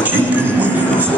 what you've been waiting for.